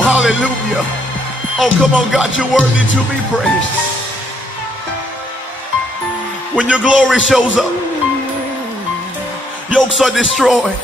Oh, hallelujah. Oh, come on, God, you're worthy to be praised. When your glory shows up, yokes are destroyed.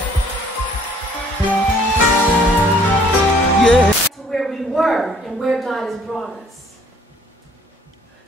Yeah. To where we were and where God has brought us.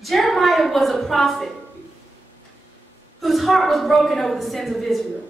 Jeremiah was a prophet whose heart was broken over the sins of Israel.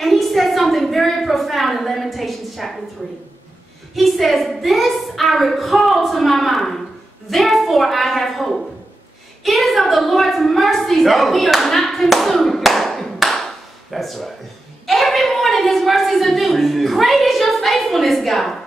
And he said something very profound in Lamentations chapter 3. He says, This I recall to my mind, therefore I have hope. It is of the Lord's mercies no. that we are not consumed. That's right. Every morning his mercies are new. Great is your faithfulness, God.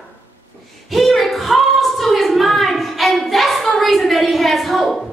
He recalls to his mind, and that's the reason that he has hope.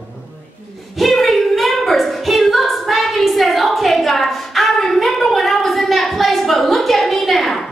He remembers. He looks back and he says, okay, God, I remember when I was in that place, but look at me now.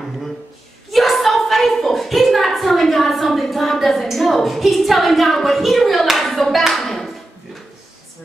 You're so faithful. He's not telling God something God doesn't know. He's telling God what he realizes about him. Yes.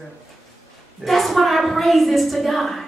That's what our praise is to God.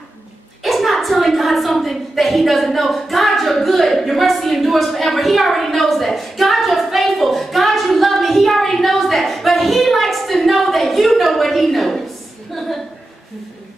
It's not telling God something that he doesn't know. God, you're good. Your mercy endures forever. He already knows that. God, you're faithful. God, you love me. He already knows that. But he likes to know that you know what he knows.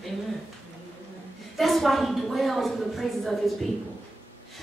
Amen. That's why he dwells in the praises of his people.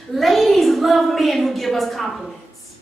Ladies love men who give us compliments.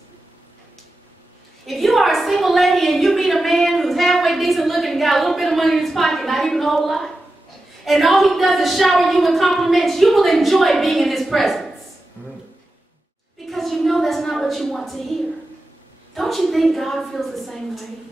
If you are a single lady and you meet a man who's halfway decent looking and got a little bit of money in his pocket, not even a whole lot, and all he does is shower you with compliments, you will enjoy being in his presence. Mm. Because you know that's not what you want to hear. Don't you think God feels the same way?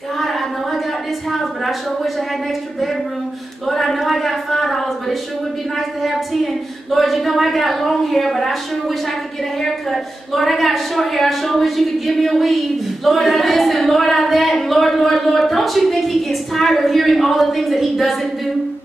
God, I know I got this house, but I sure wish I had an extra bedroom. Lord, I know I got five dollars, but it sure would be nice to have ten. Lord, you know I got long hair, but I sure wish I could get a haircut. Lord, I got short hair. I sure wish you could give me a weave. Lord, I this and Lord, I that, and Lord, Lord, Lord. Don't you think he gets tired of hearing all the things that he doesn't do?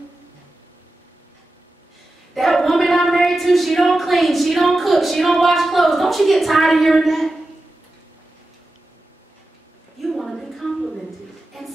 That woman I'm married to, she don't clean, she don't cook, she don't wash clothes. Don't you get tired of hearing that?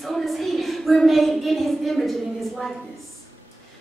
so does he. We're made in his image and in his likeness.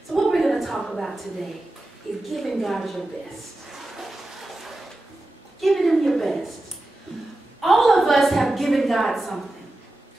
So what we're going to talk about today is giving God your best. Giving him your best. All of us have given God something.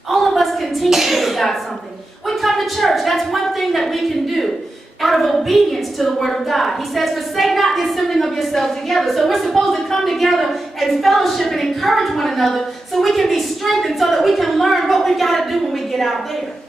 All of us continue to give God something. We come to church. That's one thing that we can do out of obedience to the word of God. He says, forsake not the assembling of yourselves together. So we're supposed to come together and fellowship and encourage one another so we can be strengthened so that we can learn what we got to do when we get out there.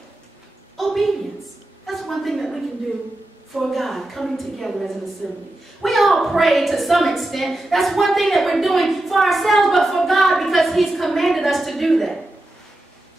Obedience. One thing that we can do for God, coming together as an assembly. We all pray to some extent. That's one thing that we're doing for ourselves, but for God because he's commanded us to do that.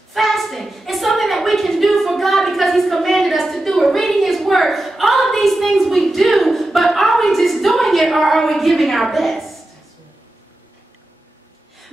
Fasting is something that we can do for God because He's commanded us to do it. Reading His Word. All of these things we do, but are we just doing it or are we giving our best?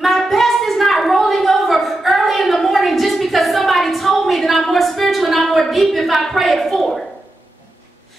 My best is not rolling over early in the morning just because somebody told me that I'm more spiritual and I'm more deep if I pray at 4.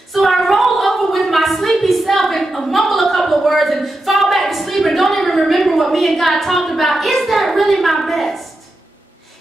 So I roll over with my sleepy self and mumble a couple of words and fall back to sleep and don't even remember what me and God talked about. Is that really my best?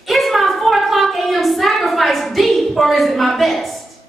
Is my 4 o'clock a.m. sacrifice deep or is it my best?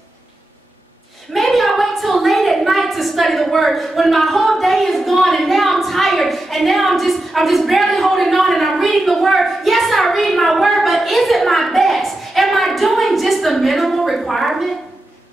Maybe I wait till late at night to study the word when my whole day is gone and now I'm tired and now I'm just I'm just barely holding on and I'm reading the word. Yes, I read my word, but is it my best? Am I doing just the minimal requirement?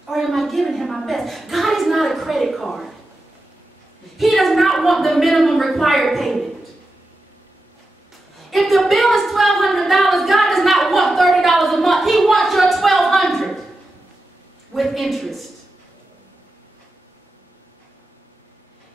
Or am I giving my best? God is not a credit card. He does not want the minimum required payment. If the bill is $1,200, God does not want $30 a month. He wants your 1,200 with interest.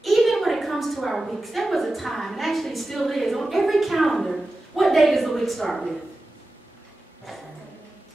Even when it comes to our weeks, there was a time, and actually still is, on every calendar, what day does the week start with?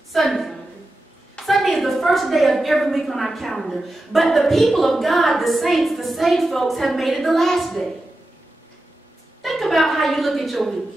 Sunday. Sunday is the first day of every week on our calendar. But the people of God, the saints, the saved folks, have made it the last day. Think about how you look at your week.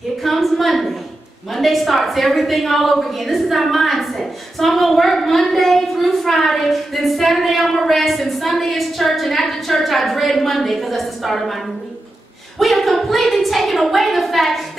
Here comes Monday. Monday starts everything all over again. This is our mindset. So I'm going to work Monday through Friday, then Saturday I'm going to rest, and Sunday is church, and after church I dread Monday because that's the start of my new week. We have completely taken away the fact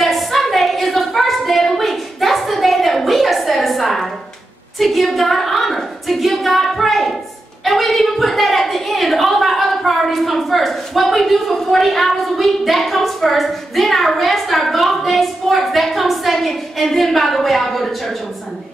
God honor, to give God praise. And we didn't even put that at the end. All of our other priorities come first. What we do for 40 hours a week, that comes first. Then our rest, our golf day, sports, that comes second. And then, by the way, I'll go to church on Sunday.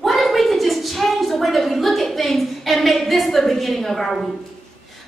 What if we could just change the way that we look at things and make this the beginning of our week?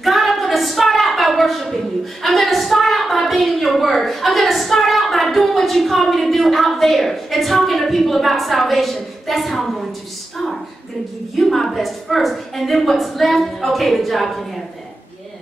God, I'm going to start out by worshiping you. I'm going to start out by being in your word. I'm going to start out by doing what you called me to do out there and talking to people about salvation. That's how I'm going to start. I'm going to give you my best first, and then what's left, okay, the job can have that. Yeah.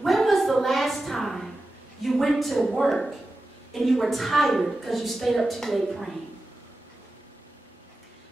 When was the last time you went to work and you were tired because you stayed up too late praying?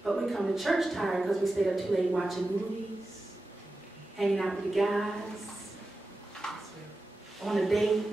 But we come to church tired because we stayed up too late watching movies, hanging out with the guys, on a date.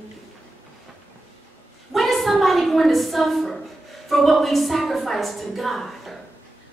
When is somebody going to suffer for what we sacrificed to God?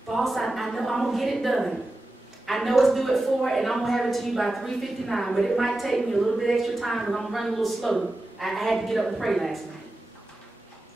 Boss, I, I know I'm going to get it done. I know it's due at 4 and I'm going to have it to you by 3.59, but it might take me a little bit extra time because I'm running a little slow. I, I had to get up and pray last night.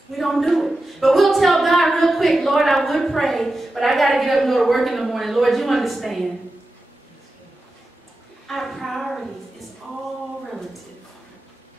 We don't do it. But we'll tell God real quick, Lord, I would pray, but I got to get up and go to work in the morning. Lord, you understand. Our priorities is all relative.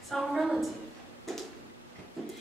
It's all relative.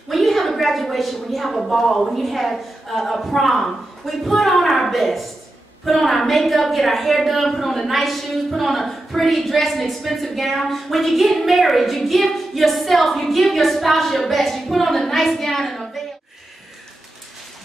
When you have a graduation, when you have a ball, when you have a, a prom, we put on our best. Put on our makeup, get our hair done, put on the nice shoes, put on a pretty dress and expensive gown. When you get married, you give yourself, you give your spouse your best. You put on a nice gown and a veil.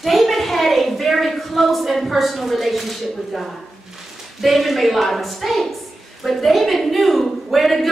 David had a very close and personal relationship with God. David made a lot of mistakes, but David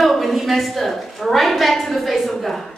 go when he messed up. Right back to the face of God.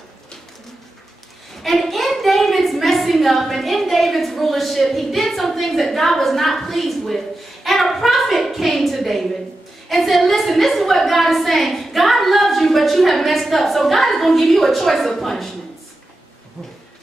And in David's messing up and in David's rulership, he did some things that God was not pleased with. And a prophet came to David and said, Listen, this is what God is saying. God loves you, but you have messed up. So God is going to give you a choice of punishments.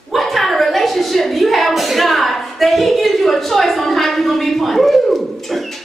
What kind of relationship do you have with God that He gives you a choice on how you're going to be punished?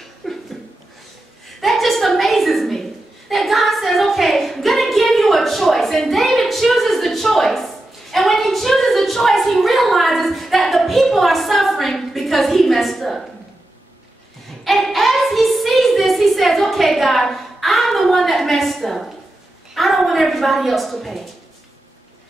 that just amazes me. That God says, okay, I'm going to give you a choice. And David chooses the choice. And when he chooses a choice, he realizes that the people are suffering because he messed up. And as he sees this, he says, okay, God, I'm the one that messed up. I don't want everybody else to pay.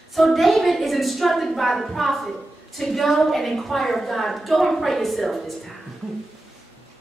So David is instructed by the prophet to go and inquire of God. Go and pray yourself this time.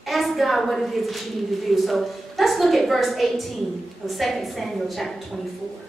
Ask God what it is that you need to do. So let's look at verse 18 of 2 Samuel chapter 24.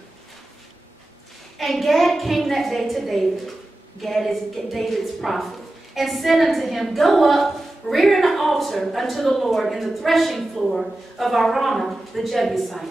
And Gad came that day to David. Gad is David's prophet. And said unto him, Go up, rear an altar unto the Lord in the threshing floor of Araunah the Jebusite.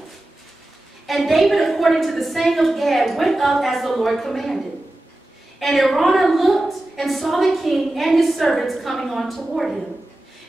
And David, according to the saying of Gad, went up as the Lord commanded. And Araunah looked and saw the king and his servants coming on toward him.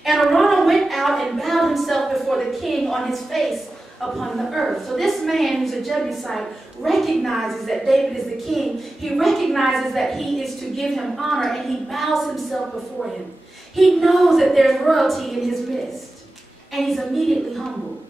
And Araunah went out and bowed himself before the king on his face upon the earth. So this man who's a Jebusite recognizes that David is the king. He recognizes that he is to give him honor and he bows himself before him. He knows that there's royalty in his midst and he's immediately humbled.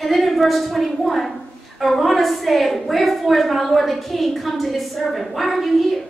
And then in verse 21, Araunah said, Wherefore is my lord the king come to his servant? Why are you here?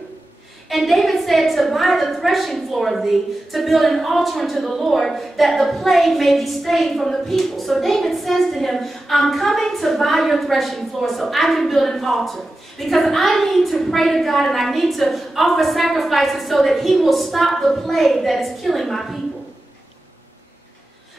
And David said, To buy the threshing floor of thee, to build an altar unto the Lord, that the plague may be stayed from the people. So David says to him, I'm coming to buy your threshing floor so I can build an altar. Because I need to pray to God and I need to offer sacrifices so that he will stop the plague that is killing my people.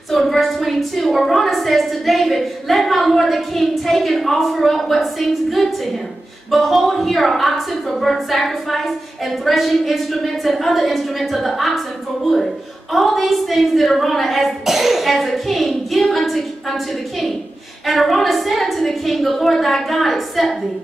So in verse 22, Araunah says to David, Let my lord the king take and offer up what seems good to him. Behold, here are oxen for burnt sacrifice, and threshing instruments, and other instruments of the oxen for wood. All these things did Araunah as, as a king give unto, unto the king. And Araunah said unto the king, The Lord thy God accept thee.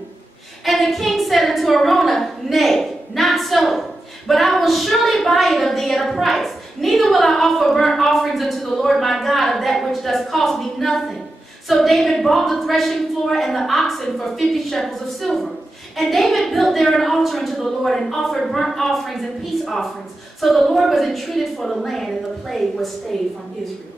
And the king said unto Araunah, Nay, not so. But I will surely buy it of thee at a price. Neither will I offer burnt offerings unto the Lord my God of that which does cost me nothing. So David bought the threshing floor and the oxen for fifty shekels of silver. And David built there an altar unto the Lord and offered burnt offerings and peace offerings. So the Lord was entreated for the land, and the plague was stayed from Israel.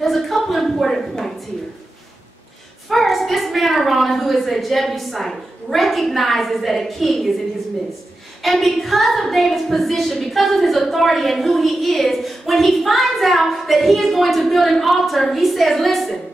There's a couple important points here. First, this man Araunah, who is a Jebusite, recognizes that a king is in his midst. And because of David's position, because of his authority and who he is, when he finds out that he is going to build an altar, he says, listen,